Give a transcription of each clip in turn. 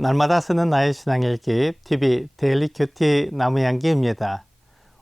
날마다 쓰는 나의 신앙일기 TV 데일리 큐티 나무향기입니다.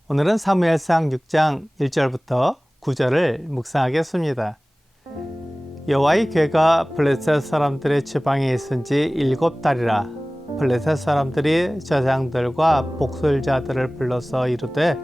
오늘은 사무엘상 6장 1절부터 9절을 묵상하겠습니다. 여호와의 괴가 블레셋 사람들의 지방에 있은 지 일곱 달이라 블레셋 사람들이 저장들과 복술자들을 불러서 이르되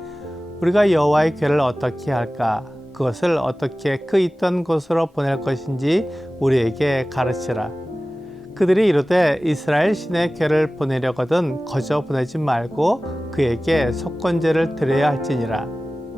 우리가 여호와의 괴를 어떻게 할까 그것을 어떻게 그 있던 곳으로 보낼 것인지 우리에게 가르치라 그들이 이르되 이스라엘 신의 괴를 보내려거든 거저 보내지 말고 그에게 속건제를 드려야 할지니라.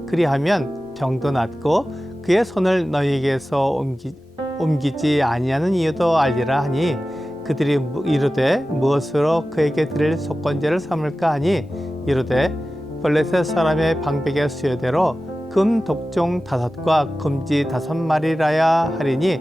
그리하면 병도 낫고 그의 손을 너희에게서 옮기, 옮기지 아니하는 이유도 알리라 하니 그들이 이르되 무엇으로 그에게 드릴 속건제를 삼을까 하니 이르되 블레셋 사람의 방백의 수요대로 금 독종 다섯과 금지 다섯 마리라야 하리니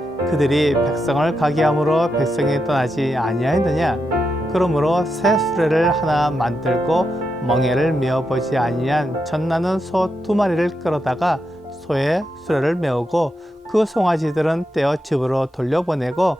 그들이 백성을 가게 함으로 백성이 떠나지 아니하였느냐? 그러므로 새 수레를 하나 만들고 멍에를 메어 보지 아니한 전나는 소 두 마리를 끌어다가 소의 수레를 메우고 그 송아지들은 떼어 집으로 돌려보내고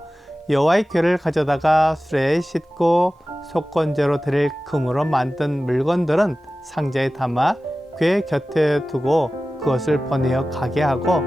여호와의 궤를 가져다가 수레에 싣고 속건제로 드릴 금으로 만든 물건들은 상자에 담아 궤 곁에 두고 그것을 보내어 가게 하고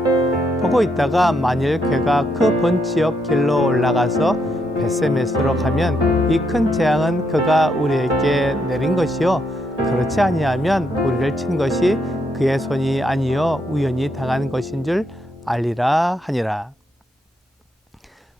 보고 있다가 만일 괴가 그본 지역 길로 올라가서 베세메스로 가면 이 큰 재앙은 그가 우리에게 내린 것이요 그렇지 아니하면 우리를 친 것이 그의 손이 아니요 우연히 당한 것인 줄 알리라 하니라.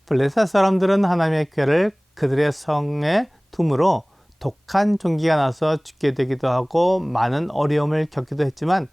블레셋 사람들은 하나님의 괴를 그들의 성에 둠으로 독한 종기가 나서 죽게 되기도 하고 많은 어려움을 겪기도 했지만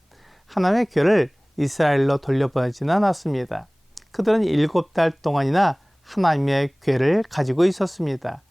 하나님의 괴를 이스라엘로 돌려보내지는 않았습니다. 그들은 일곱 달 동안이나 하나님의 괴를 가지고 있었습니다.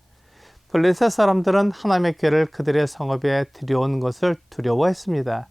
블레셋 사람들은 하나님의 괴를 그들의 성읍에 들여온 것을 두려워했습니다.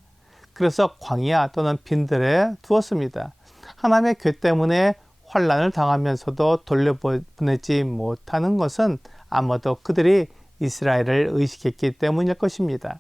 그래서 광야 또는 빈들에 두었습니다. 하나님의 괴 때문에 환란을 당하면서도 돌려보내지 못하는 것은 아마도 그들이 이스라엘을 의식했기 때문일 것입니다.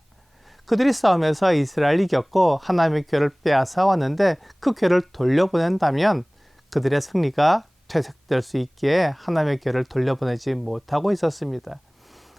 그들이 싸움에서 이스라엘이 이겼고 하나님의 괴를 빼앗아 왔는데 그 괴를 돌려보낸다면 그들의 승리가 퇴색될 수 있기에 하나님의 괴를 돌려보내지 못하고 있었습니다.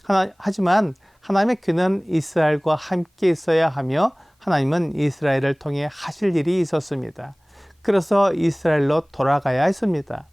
하나, 하지만 하나님의 괴는 이스라엘과 함께 있어야 하며 하나님은 이스라엘을 통해 하실 일이 있었습니다. 그래서 이스라엘로 돌아가야 했습니다.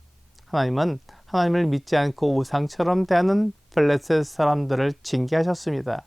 하나님은 하나님을 믿지 않고 우상처럼 대하는 블레셋 사람들을 징계하셨습니다.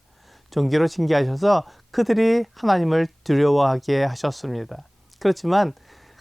종기로 징계하셔서 그들이 하나님을 두려워하게 하셨습니다. 그렇지만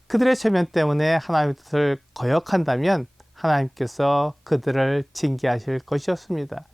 그들의 체면 때문에 하나님의 뜻을 거역한다면 하나님께서 그들을 징계하실 것이었습니다.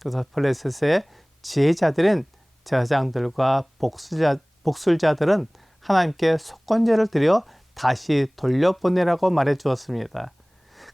그래서 블레셋의 지혜자들은 제사장들과 복술자, 복술자들은 하나님께 속건제를 드려 다시 돌려보내라고 말해 주었습니다.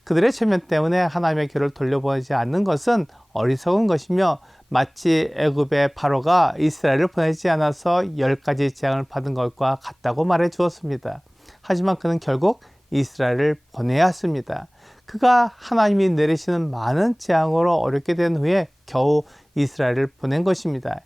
그들의 체면 때문에 하나님의 길을 돌려보내지 않는 것은 어리석은 것이며 마치 애굽의 바로가 이스라엘을 보내지 않아서 열 가지 재앙을 받은 것과 같다고 말해 주었습니다. 하지만 그는 결국 이스라엘을 보내야 했습니다. 그가 하나님이 내리시는 많은 재앙으로 어렵게 된 후에 겨우 이스라엘을 보낸 것입니다.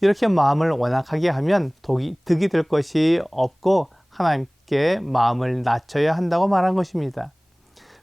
이렇게 마음을 완악하게 하면 독이, 득이 될 것이 없고 하나님께 마음을 낮춰야 한다고 말한 것입니다.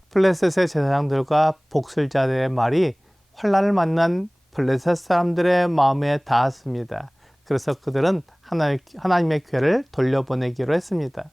플레셋의 제사장들과 복술자들의 말이 환란을 만난 블레셋 사람들의 마음에 닿았습니다. 그래서 그들은 하나님, 하나님 의 괴를 돌려보내기로 했습니다.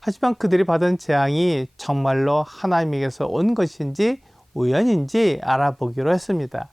하지만 그들이 받은 재앙이 정말로 하나님에게서 온 것인지 우연인지 알아보기로 했습니다.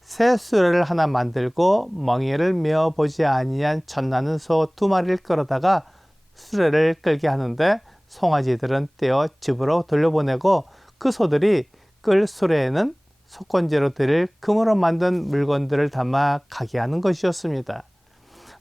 새 수레를 하나 만들고 멍에를 메어 보지 아니한 전나는 소 두 마리를 끌어다가 수레를 끌게 하는데 송아지들은 떼어 집으로 돌려보내고 그 소들이 끌 수레에는 속건제로 드릴 금으로 만든 물건들을 담아 가게 하는 것이었습니다.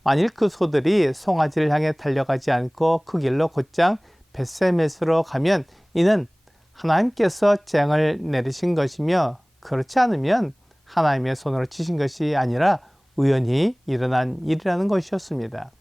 만일 그 소들이 송아지를 향해 달려가지 않고 그 길로 곧장 베세메스로 가면 이는 하나님께서 재앙을 내리신 것이며 그렇지 않으면 하나님의 손으로 치신 것이 아니라 우연히 일어난 일이라는 것이었습니다.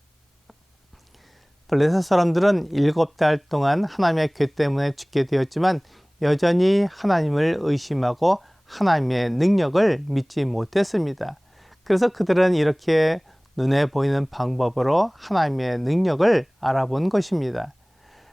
블레셋 사람들은 일곱 달 동안 하나님의 괴 때문에 죽게 되었지만 여전히 하나님을 의심하고 하나님의 능력을 믿지 못했습니다. 그래서 그들은 이렇게 눈에 보이는 방법으로 하나님의 능력을 알아본 것입니다.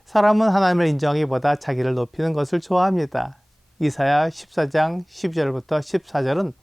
사람은 하나님을 인정하기보다 자기를 높이는 것을 좋아합니다. 이사야 14장 12절부터 14절은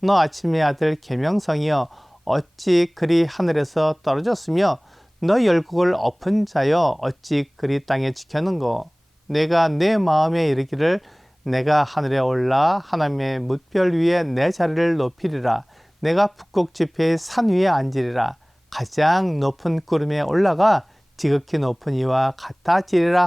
너 아침의 아들 계명성이여 어찌 그리 하늘에서 떨어졌으며 너 열국을 엎은 자여 어찌 그리 땅에 지켰는고 내가 내 마음에 이르기를 내가 하늘에 올라 하나님의 뭇별 위에 내 자리를 높이리라 내가 북극 지폐의 산 위에 앉으리라 가장 높은 구름에 올라가 지극히 높은 이와 같아지리라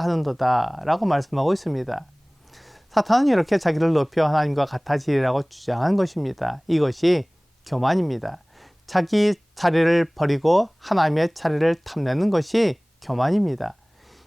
하는도다 라고 말씀하고 있습니다. 사탄은 이렇게 자기를 높여 하나님과 같아지리라고 주장한 것입니다. 이것이 교만입니다. 자기 자리를 버리고 하나님의 자리를 탐내는 것이 교만입니다.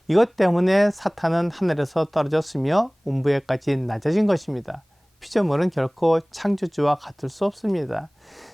이것 때문에 사탄은 하늘에서 떨어졌으며 음부에까지 낮아진 것입니다. 피조물은 결코 창조주와 같을 수 없습니다.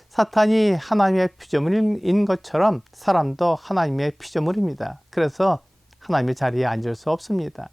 사탄이 하나님의 피조물인 것처럼 사람도 하나님의 피조물입니다. 그래서 하나님의 자리에 앉을 수 없습니다.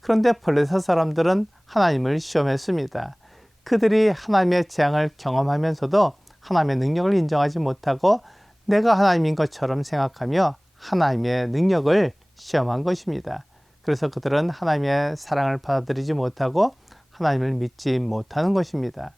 그런데 블레셋 사람들은 하나님을 시험했습니다. 그들이 하나님의 재앙을 경험하면서도 하나님의 능력을 인정하지 못하고 내가 하나님인 것처럼 생각하며 하나님의 능력을 시험한 것입니다. 그래서 그들은 하나님의 사랑을 받아들이지 못하고 하나님을 믿지 못하는 것입니다.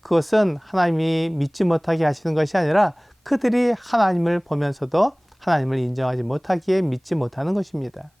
그것은 하나님이 믿지 못하게 하시는 것이 아니라 그들이 하나님을 보면서도 하나님을 인정하지 못하기에 믿지 못하는 것입니다.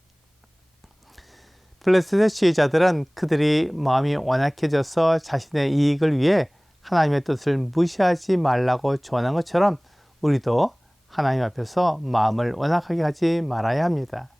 블레셋의 지혜자들은 그들이 마음이 완악해져서 자신의 이익을 위해 하나님의 뜻을 무시하지 말라고 조언한 것처럼 우리도 하나님 앞에서 마음을 완악하게 하지 말아야 합니다.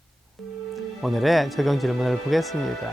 오늘의 적용 질문을 보겠습니다.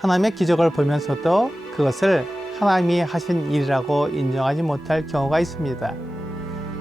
하나님의 기적을 보면서도 그것을 하나님이 하신 일이라고 인정하지 못할 경우가 있습니다.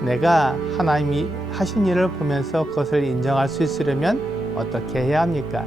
내가 하나님이 하신 일을 보면서 그것을 인정할 수 있으려면 어떻게 해야 합니까?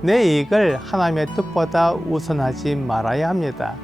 내 이익을 하나님의 뜻보다 우선하지 말아야 합니다.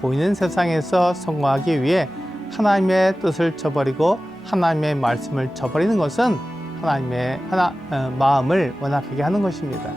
보이는 세상에서 성공하기 위해 하나님의 뜻을 저버리고 하나님의 말씀을 저버리는 것은 하나님의 하나, 어, 마음을 원악하게 하는 것입니다.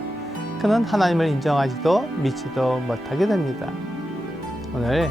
그는 하나님을 인정하지도 믿지도 못하게 됩니다. 오늘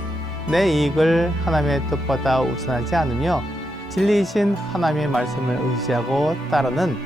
내 이익을 하나님의 뜻보다 우선하지 않으며 진리이신 하나님의 말씀을 의지하고 따르는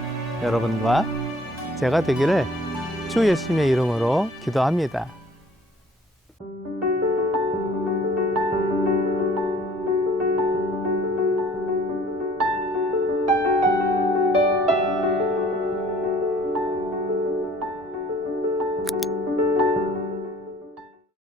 여러분과 제가 되기를 주 예수님의 이름으로 기도합니다.